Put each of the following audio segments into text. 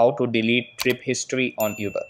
how to delete trip history on Uber.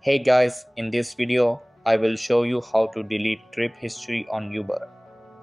Hey guys, in this video, I will show you how to delete trip history on Uber.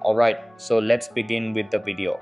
Alright, so let's begin with the video.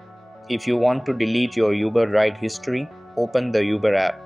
If you want to delete your Uber ride history, open the Uber app.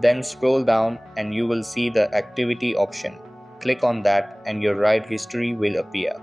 Then scroll down and you will see the activity option. Click on that and your ride history will appear.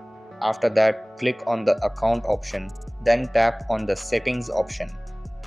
After that, click on the account option, then tap on the settings option.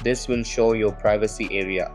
This will show your privacy area.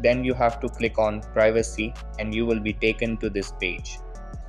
Then you have to click on privacy and you will be taken to this page.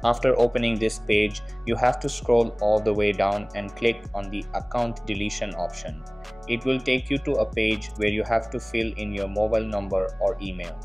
After opening this page, you have to scroll all the way down and click on the account deletion option. It will take you to a page where you have to fill in your mobile number or email.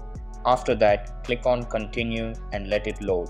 After that, click on continue and let it load.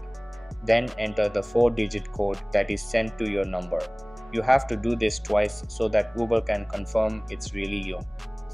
Then enter the 4 digit code that is sent to your number. You have to do this twice so that Uber can confirm it's really you.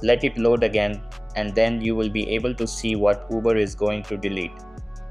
Let it load again and then you will be able to see what Uber is going to delete.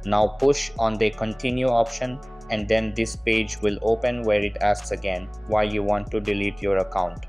Now push on the continue option and then this page will open where it asks again why you want to delete your account.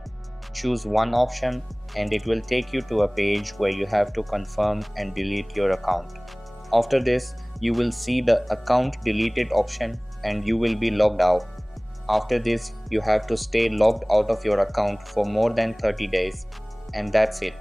Choose one option and it will take you to a page where you have to confirm and delete your account. After this, you will see the account deleted option and you will be logged out. After this, you have to stay logged out of your account for more than 30 days and that's it.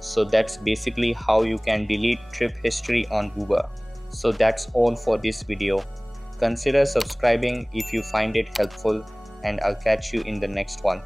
So that's basically how you can delete trip history on Uber. So that's all for this video. Consider subscribing if you find it helpful and I'll catch you in the next one.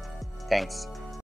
Thanks.